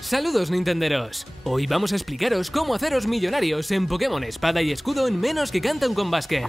Saludos Nintenderos, hoy vamos a explicaros cómo haceros millonarios en Pokémon Espada y Escudo en menos que Canton con Basken.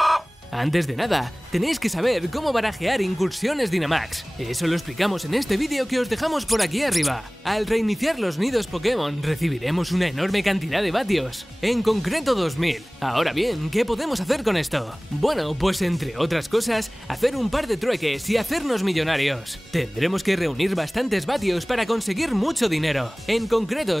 Antes de nada, tenéis que saber cómo barajear incursiones Dynamax. Eso lo explicamos en este vídeo que os dejamos por aquí arriba. Al reiniciar los nidos Pokémon recibiremos una enorme cantidad de vatios, en concreto 2000. Ahora bien, ¿qué podemos hacer con esto? Bueno, pues entre otras cosas, hacer un par de trueques y hacernos millonarios. Tendremos que reunir bastantes vatios para conseguir mucho dinero, en concreto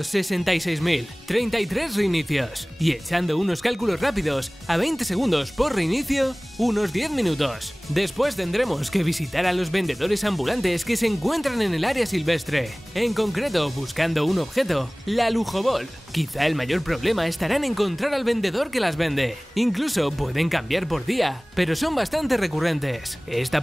66.000, 33 reinicios, y echando unos cálculos rápidos, a 20 segundos por reinicio, unos 10 minutos. 2. Después tendremos que visitar a los vendedores ambulantes que se encuentran en el área silvestre, en concreto buscando un objeto, la Lujo Ball. Quizá el mayor problema estará en encontrar al vendedor que las vende. Incluso pueden cambiar por día, pero son bastante recurrentes. Esta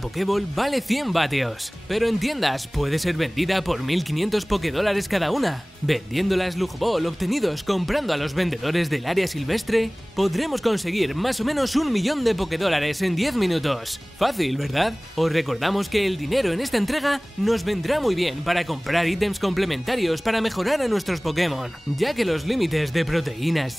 Pokéball vale 100 vatios, pero en tiendas puede ser vendida por 1500 Pokédólares cada una. Vendiendo las Lujo Ball obtenidos comprando a los vendedores del área silvestre, podremos conseguir más o menos un millón de Pokédólares en 10 minutos. Fácil, ¿verdad? Os recordamos que el dinero en esta entrega nos vendrá muy bien para comprar ítems complementarios para mejorar a nuestros Pokémon, ya que los límites de proteínas,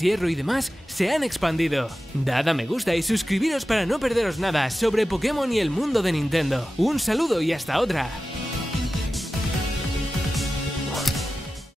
hierro y demás se han expandido. Dad a me gusta y suscribiros para no perderos nada sobre Pokémon y el mundo de Nintendo. Un saludo y hasta otra.